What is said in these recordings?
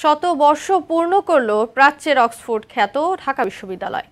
শত বর্ষ পূর্ণ করল প্রাচ্যের অক্সফোর্ড খ্যাত ঢাকা বিশ্ববিদ্যালয়।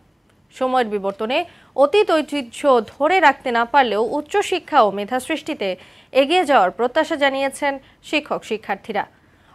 সময়ের বিবর্তনে অতীত ঐতিহ্য ধরে রাখতে না পারলেও উচ্চশিক্ষা ও মেধা সৃষ্টিতে এগিয়ে যাওয়ার প্রত্যাশা জানিয়েছেন শিক্ষক শিক্ষার্থীরা।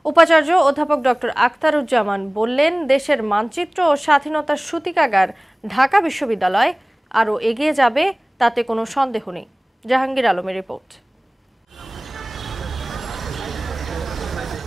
উপাচার্য অধ্যাপক ডক্টর আখতারুজ্জামান বললেন, দেশের মানচিত্র ও স্বাধীনতার সূতিকাগার ঢাকা বিশ্ববিদ্যালয় আরও এগিয়ে যাবে, তাতে কোনো সন্দেহ নেই। জাহাঙ্গীর আলমের রিপোর্ট।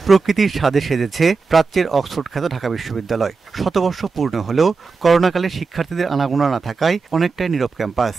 প্রকৃতির স্বাদে সেজেছে প্রাচ্যের অক্সফোর্ড খ্যাত ঢাকা বিশ্ববিদ্যালয়। শতবর্ষ পূর্ণ হলেও করোনাকালে শিক্ষার্থীদের আনাগোনা না থাকায় অনেকটাই নীরব ক্যাম্পাস।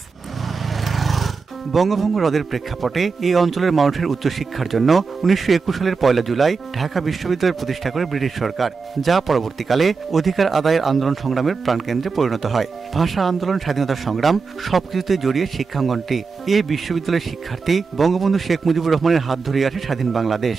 বঙ্গভঙ্গ হ্রদের প্রেক্ষাপটে এই অঞ্চলের মানুষের উচ্চশিক্ষার জন্য উনিশশো একুশ সালের পয়লা জুলাই ঢাকা বিশ্ববিদ্যালয় প্রতিষ্ঠা করে ব্রিটিশ সরকার, যা পরবর্তীকালে অধিকার আদায়ের আন্দোলন সংগ্রামের প্রাণকেন্দ্রে পরিণত হয়। ভাষা আন্দোলন, স্বাধীনতা সংগ্রাম সবকিছুতে জড়িয়ে শিক্ষাঙ্গনটি। এই বিশ্ববিদ্যালয়ের শিক্ষার্থী বঙ্গবন্ধু শেখ মুজিবুর রহমানের হাত ধরে আসে স্বাধীন বাংলাদেশ।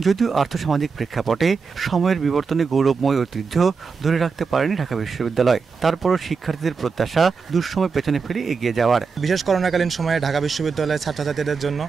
যদিও আর্থসামাজিক প্রেক্ষাপটে সময়ের বিবর্তনে গৌরবময় ঐতিহ্য ধরে রাখতে পারেনি ঢাকা বিশ্ববিদ্যালয়। তারপরও শিক্ষার্থীদের প্রত্যাশা দুঃসময় পেছনে ফিরে এগিয়ে যাওয়ার। বিশেষ করোনাকালীন সময়ে ঢাকা বিশ্ববিদ্যালয়ের ছাত্রছাত্রীদের জন্য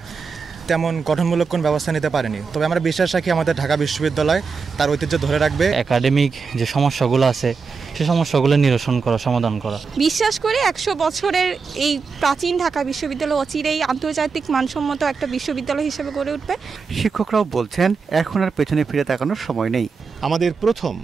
তেমন গঠনমূলক কোন ব্যবস্থা নিতে পারেনি। তবে আমরা বিশ্বাস রাখি আমাদের ঢাকা বিশ্ববিদ্যালয় তার ঐতিহ্য ধরে রাখবে। একাডেমিক যে সমস্যাগুলো আছে সে সমস্যাগুলো নিরসন করা সমাধান করা। বিশ্বাস করে একশো বছরের এই প্রাচীন ঢাকা বিশ্ববিদ্যালয় অচিরেই আন্তর্জাতিক মানসম্মত একটা বিশ্ববিদ্যালয় হিসেবে গড়ে উঠবে। শিক্ষকরাও বলছেন এখন আর পেছনে ফিরে তাকানোর সময় নেই। আমাদের প্রথম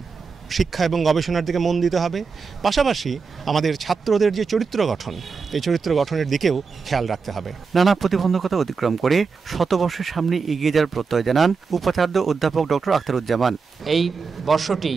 শিক্ষা এবং গবেষণার দিকে মন দিতে হবে। পাশাপাশি আমাদের ছাত্রদের যে চরিত্র গঠন এই চরিত্র গঠনের দিকেও খেয়াল রাখতে হবে। নানা প্রতিবন্ধকতা অতিক্রম করে শতবর্ষের সামনে এগিয়ে যাওয়ার প্রত্যয় জানান উপাচার্য অধ্যাপক ডক্টর আখতারুজ্জামান। এই বর্ষটি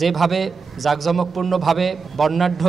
যেভাবে জাঁকজমকপূর্ণভাবে বর্ণাঢ্য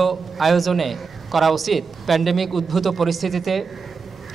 আয়োজনে করা উচিত প্যান্ডেমিক উদ্ভূত পরিস্থিতিতে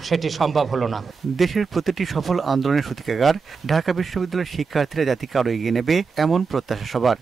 সেটি সম্ভব হলো না। দেশের প্রতিটি সফল আন্দোলনের সূতিকাগার ঢাকা বিশ্ববিদ্যালয়ের শিক্ষার্থীরা জাতিকে আরও এগিয়ে নেবে এমন প্রত্যাশা সবার।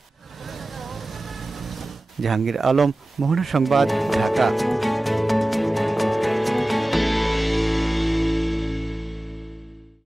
জাহাঙ্গীর আলম মোহনা সংবাদ ঢাকা।